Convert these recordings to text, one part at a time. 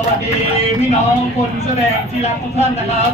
สวัสดีพี่น้องคนแสดงที่รักทุกท่านนะครับ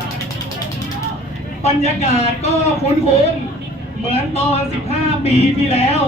บรรยากาศก็คุ้นๆ เหมือนตอน 15 ปีที่แล้ว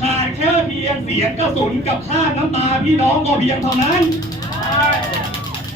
ขาดแค่เพียงเสียงกระสุนกับค่าน้ำตาพี่น้องก็เพียงเท่านั้น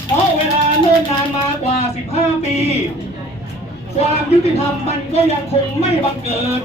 เพราะเวลาเนิ่นนานมากว่า 15 ปี ความยุติธรรมมันก็ยังคงไม่บังเกิด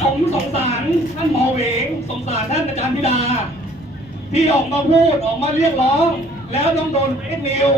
ผมสงสารท่านหมอเหวงสงสารท่านอาจารย์พิดา ที่ออกมาพูดออกมาเรียกร้อง แล้วต้องโดนเฟซนิว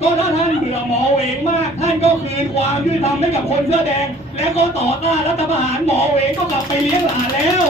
ก็ถ้าท่านเบื่อหมอเวงมาก ท่านก็คืนความยุติธรรมให้กับคนเสื้อแดง และก็ต่อต้านรัฐประหารหมอเวงก็กลับไปเลี้ยงหลานแล้ว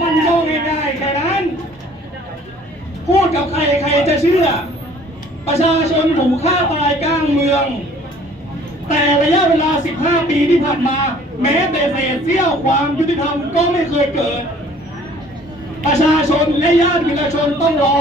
มันก็ง่ายๆแค่นั้น พูดกับใครใครจะเชื่อ ประชาชนถูกฆ่าตายกลางเมือง แต่ระยะเวลา 15 ปีที่ผ่านมา แม้แต่เศษเสี้ยวความยุติธรรมก็ ไม่เคยเกิด ประชาชนและญาติประชาชนต้องรอ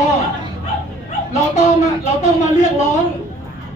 เราต้องมาเราต้องมาเรียกร้อง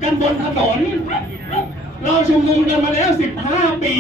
กันบนถนน เราชุมนุมกันมาแล้ว 15 ปี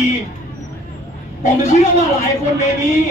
ผมเชื่อว่าหลายคนในนี้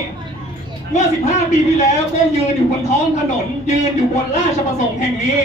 เมื่อ 15 ปีที่แล้วก็ยืนอยู่บนท้องถนน ยืนอยู่บนราชประสงค์แห่งนี้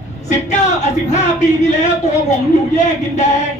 19อะ15 ปีที่แล้วตัวผมอยู่แยกดินแดง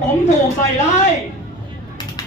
ผมถูกใส่ร้าย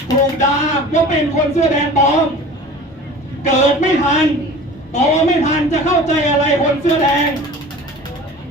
ถูกด่าว่าเป็นคนเสื้อแดงปลอม เกิดไม่ทันโตไม่ทันจะเข้าใจอะไรคนเสื้อแดง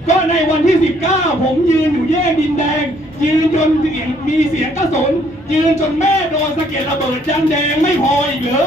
ก็ในวันที่ 19 ผมยืนอยู่แยกดินแดง ยืนจนเสียงมีเสียงกระสน ยืนจนแม่โดนสะเก็ดระเบิดยันแดงไม่พออีกเหรอ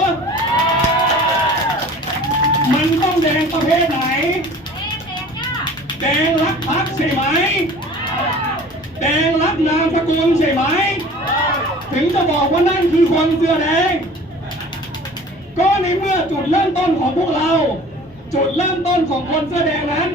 มันต้องแดงประเภทไหน แดงรักพักใช่ไหม แดงรักนามสกุลใช่ไหม จะบอกว่านั่นคือคนเสื้อแดง ก็ในเมื่อจุดเริ่มต้นของพวกเรา จุดเริ่มต้นของคนเสื้อแดงนั้น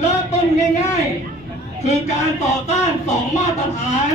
เริ่มต้นง่ายๆ คือการต่อต้านสองมาตรฐาน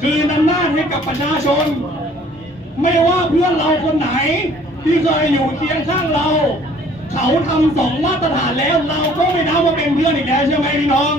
คือนำหน้าจให้กับประชาชน ไม่ว่าเพื่อนเราคนไหน ที่เคยอยู่เคียงข้างเรา เขาทำสองมาตรฐานแล้วเราก็ไม่นับว่าเป็นเพื่อนอีกแล้วใช่ไหมพี่น้อง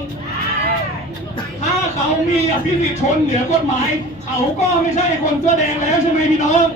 ถ้าเขามีอภิสิทธิชนเหนือกฎหมาย เขาก็ไม่ใช่คนเสื้อแดงแล้วใช่ไหมพี่น้อง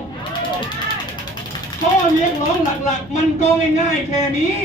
ข้อเรียกร้องหลักๆ มันก็ง่ายๆแค่นี้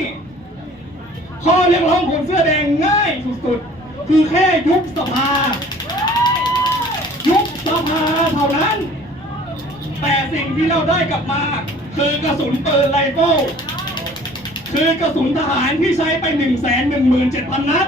ข้อเรียกร้องคนเสื้อแดงง่ายสุดๆ คือแค่ยุบสภา ยุบสภาเท่านั้น แต่สิ่งที่เราได้กลับมา คือกระสุนปืนไรเฟิลคือกระสุนทหารที่ใช้ไป 1 1 7 0 0 0 นัด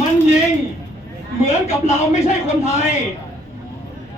มันยิง เหมือนกับเราไม่ใช่คนไทย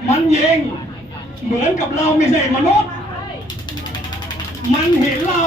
มันยิงเหมือนกับเราไม่ใช่มนุษย์ มันเห็นเรา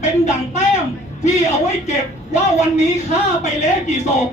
เป็นดั่งแต้มที่เอาไว้เก็บว่าวันนี้ฆ่าไปแล้วกี่ศพ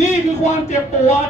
นี่คือความเจ็บปวด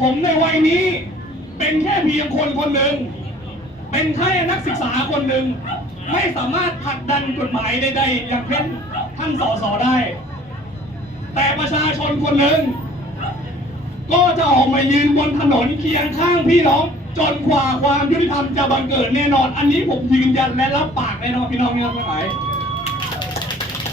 ผมในวัยนี้เป็นแค่เพียงคนคนหนึ่ง เป็นแค่นักศึกษาคนหนึ่ง ไม่สามารถผลักดันกฎหมายใดๆอย่างเช่นท่านสอสอได้ แต่ประชาชนคนหนึ่ง ก็จะออกมายืนบนถนนเคียงข้างพี่น้อง จนกว่าความยุติธรรมจะบังเกิดแน่นอน อันนี้ผมยืนยันและรับปากแน่นอนพี่น้องนี่ครับไม่ไหว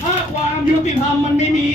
ถ้าความยุติธรรมมันไม่มี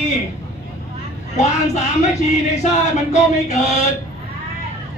ความสามัคคีในชาติมันก็ไม่เกิด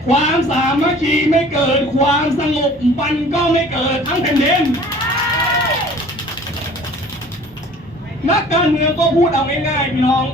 ความสามัคคีไม่เกิด ความสงบมันก็ไม่เกิดทั้งแผ่นดิน นักการเมืองก็พูดเอาง่ายๆพี่น้อง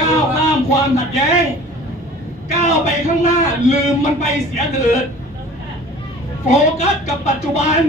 ก้าวข้ามความขัดแย้ง ก้าวไปข้างหน้าลืมมันไปเสียเถิด โฟกัสกับปัจจุบัน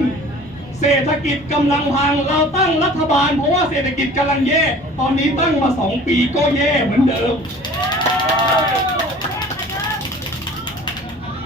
เศรษฐกิจกำลังพังเราตั้งรัฐบาล เพราะว่าเศรษฐกิจกำลังแย่ ตอนนี้ตั้งมาสองปีก็แย่เหมือนเดิม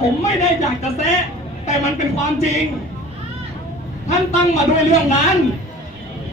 ผมไม่ได้อยากจะแซะแต่มันเป็นความจริง ท่านตั้งมาด้วยเรื่องนั้น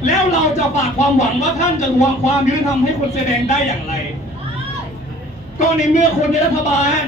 แล้วเราจะฝากความหวังว่าท่านจะทวงความยุติธรรมให้คนแสดงได้อย่างไร ก็ในเมื่อคนในรัฐบาล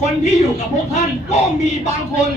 คนที่อยู่กับพวกท่านก็มีบางคน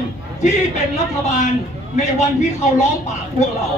ที่เป็นรัฐบาลในวันที่เขาล้อมปากพวกเรา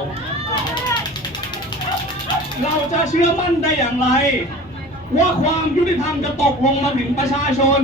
เราจะเชื่อมั่นได้อย่างไร ว่าความยุติธรรมจะตกลงมาถึงประชาชน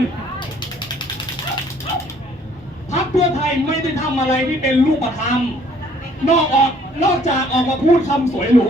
พักเพื่อไทยไม่ได้ทำอะไรที่เป็นรูปธรรม นอกออก นอกจากออกมาพูดคำสวยหรู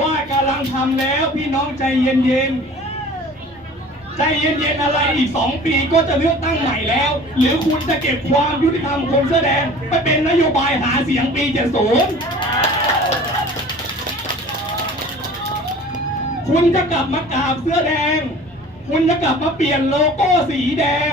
ว่ากำลังทำแล้วพี่น้องใจเย็นๆ ใจเย็นๆอะไรอีกสองปีก็จะเลือกตั้งใหม่แล้ว หรือคุณจะเก็บความยุติธรรมคนเสื้อแดงไปเป็นนโยบายหาเสียงปี70คุณจะกลับมากราบเสื้อแดง คุณจะกลับมาเปลี่ยนโลโก้สีแดง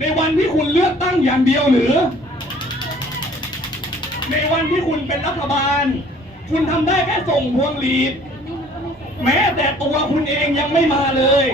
ในวันที่คุณเลือกตั้งอย่างเดียวหรือ ในวันที่คุณเป็นรัฐบาล คุณทำได้แค่ส่งพวงหลีด แม้แต่ตัวคุณเองยังไม่มาเลย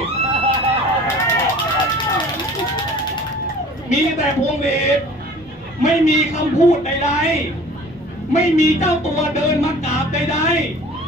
มีแต่พวงหลีด ไม่มีคำพูดใดๆ ไม่มีเจ้าตัวเดินมากราบใด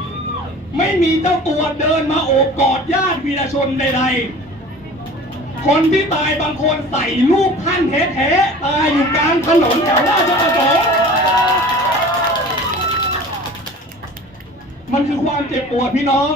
ๆ ไม่มีเจ้าตัวเดินมาโอบกอดญาติวีรชนใดๆคนที่ตายบางคนใส่รูปท่านแท้ๆตายอยู่กลางถนนแถวราชประสงค์ มันคือความเจ็บปวดพี่น้อง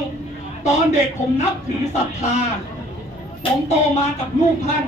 ตอนเด็กผมนับถือศรัทธา ผมโตมากับลูกท่าน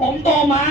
ผมโตมา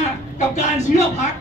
กับการเชื่อพัก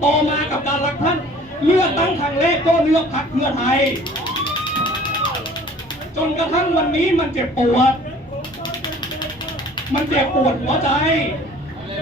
โตมากับการรักท่าน เลือกตั้งครั้งแรกก็เลือกพักเพื่อไทย จนกระทั่งวันนี้มันเจ็บปวด มันเจ็บปวดหัวใจ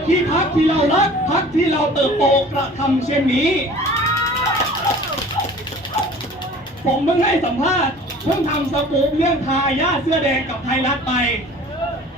ที่พักที่เรารักพักที่เราเติบโตกระทำเช่นนี้ ผมเพิ่งให้สัมภาษณ์เพิ่งทำสกู๊ปเรื่องทายาทเสื้อแดงกับไทยรัฐไป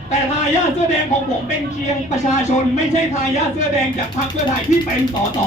แต่ทายาทเสื้อแดงของผมเป็นเคียงประชาชน ไม่ใช่ทายาทเสื้อแดงจากพรรคเพื่อไทยที่เป็นสส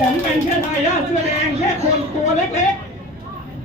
ผมเป็นแค่ทายาทเสื้อแดงแค่คนตัวเล็ก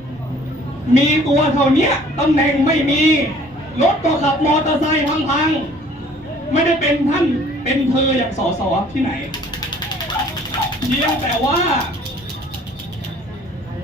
ๆ มีตัวเท่านี้ตำแหน่งไม่มี รถก็ขับมอเตอร์ไซค์พังๆ ไม่ได้เป็นท่านเป็นเธออย่างสสที่ไหนเพียงแต่ว่า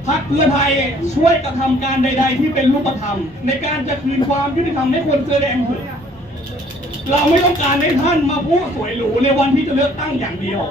พรรคเพื่อไทยช่วยกระทำการใด ๆ ที่เป็นรูปธรรม ในการจะคืนความยุติธรรมให้คนเสื้อแดงเถอะเราไม่ต้องการให้ท่านมาพูดสวยหรูในวันที่จะเลือกตั้งอย่างเดียว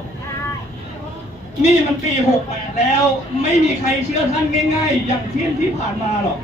นี่มันปี68แล้ว ไม่มีใครเชื่อท่านง่าย ๆ อย่างเที่ยนที่ผ่านมาหรอก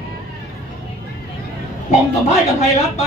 ผมสัมภาษณ์กับไทยรัฐไป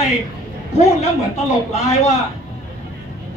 พูดแล้วเหมือนตลกร้ายว่า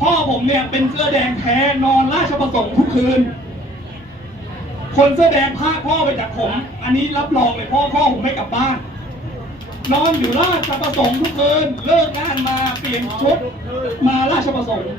พ่อผมเนี่ยเป็นเสื้อแดงแท้นอนราชประสงค์ทุกคืน คนเสื้อแดงพาพ่อไปจากผม อันนี้รับรองเลยพ่อพ่อผมไม่กลับบ้าน นอนอยู่ราชประสงค์ทุกคืนเลิกงานมาเปลี่ยนชุดมาราชประสงค์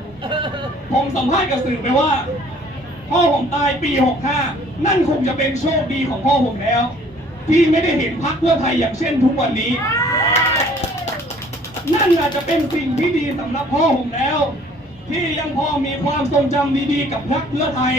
ผมสัมภาษณ์กับสื่อไปว่า พ่อผมตายปี65นั่นคงจะเป็นโชคดีของพ่อผมแล้ว ที่ไม่ได้เห็นพรรคเพื่อไทยอย่างเช่นทุกวันนี้ นั่นอาจจะเป็นสิ่งที่ดีสำหรับพ่อผมแล้ว ที่ยังพอมีความทรงจำดีๆกับพรรคเพื่อไทย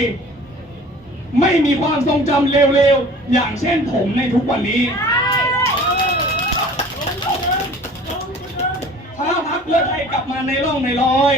ไม่มีความทรงจำเร็วๆ อย่างเช่นผมในทุกวันนี้ ถ้าพรรคเพื่อไทยกลับมาในร่องในรอย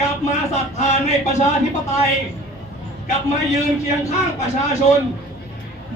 กลับมาศรัทธาในประชาธิปไตย กลับมายืนเคียงข้างประชาชน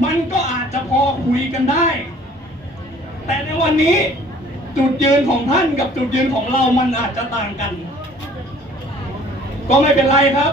มันก็อาจจะพอคุยกันได้ แต่ในวันนี้จุดยืนของท่านกับจุดยืนของเรามันอาจจะต่างกัน ก็ไม่เป็นไรครับ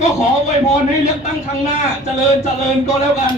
ก็ขออวยพรให้เลือกตั้งครั้งหน้า เจริญเจริญก็แล้วกัน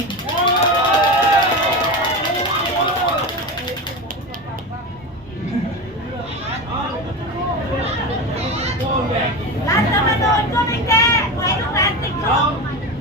รัฐธรรมนูญก็ไม่แก้ไว้ทุกร้านติดคุก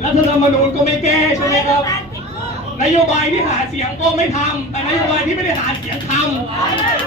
รัฐธรรมนูญก็ไม่แก้ใช่ไหมครับร้านติดคุกนโยบายที่หาเสียงก็ไม่ทำแต่นโยบายที่ไม่ได้หาเสียงท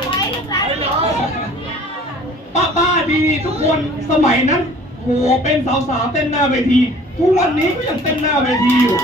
ไว้ทุกร้านติดคุกำป้าป้าๆดีๆทุกคนสมัยนั้น โหเป็นสาวๆเต้นหน้าเวที ทุกวันนี้ก็ยังเต้นหน้าเวทีอยู่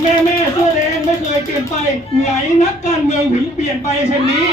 แม่แม่เสื้อแดงไม่เคยเปลี่ยนไปไงนักการเมืองถึงเปลี่ยนไปเช่นนี้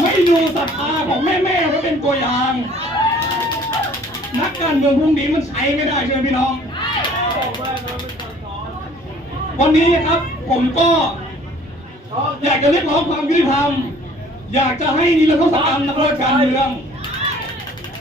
ไม่ดูศรัทธาของแม่แม่ๆไว้เป็นตัวอย่าง นักการเมืองพวกนี้มันใช้ไม่ได้ใช่ไหมพี่น้อง วันนี้ครับผมก็อยากจะเรียกร้องความยุติธรรม อยากจะให้นิรโทษกรรมนักโทษการเมือง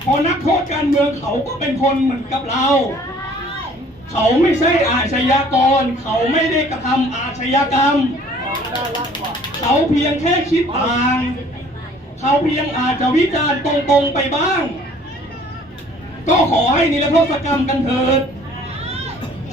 พอนักโทษการเมืองเขาก็เป็นคนเหมือนกับเรา เขาไม่ใช่อาชญากร เขาไม่ได้กระทำอาชญากรรม เขาเพียงแค่คิดต่าง เขาเพียงอาจจะวิจารณ์ตรงๆไปบ้าง ก็ขอให้นิรโทษกรรมกันเถิด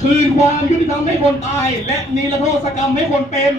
คืนความยุติธรรมให้คนตาย และนิรโทษกรรมให้คนเป็น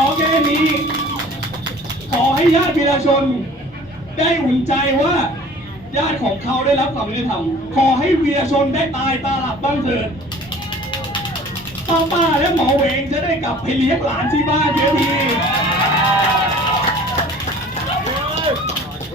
อแค่นี้ ขอให้ญาติปรชาชน ได้อุ่นใจว่าญาติของเขาได้รับความยุติธรรมขอให้วีรชนได้ตายตาหลับบ้างเถิดป้าป้าและหมอเวงจะได้กลับไปเลี้ยงหลานที่บ้านเสียที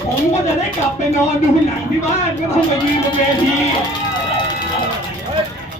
ผมก็จะได้กลับไปนอนดูหนังที่บ้านไม่ต้องมายืนบนเวที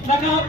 นะครับ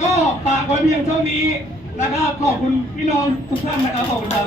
ก็ฝากไว้เพียงเท่านี้ นะครับขอบคุณพี่น้องทุกท่านนะครับขอบคุณครับ